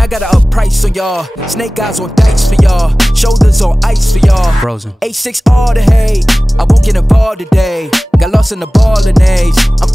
Now I gotta up price on y'all. Snake eyes on dice for y'all. Shoulders on ice for y'all. Frozen. H6 all the hate. I won't get involved today. Got lost in the ball and age. I'm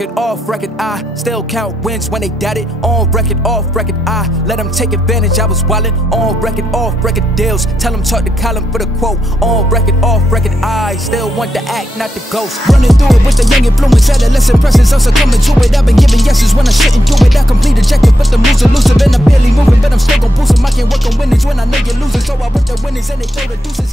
record, off record. I still count wins when they doubt it. On record, off record. I let them take advantage. I was wildin' on record, off record deals. Tell them talk to Colin for the quote. On record, off record. I still want the act, not the ghost. Running through it with the young influence, adolescent presence. I'm succumbing to it. I've been giving yeses when I shouldn't do it. I complete jacket, but the moves elusive and I'm barely moving. But I'm still gon' boost 'em. I can't work on winnings when I know you're losing. So I work the winnings and they throw the deuces.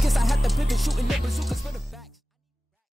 Guess I have to pivot.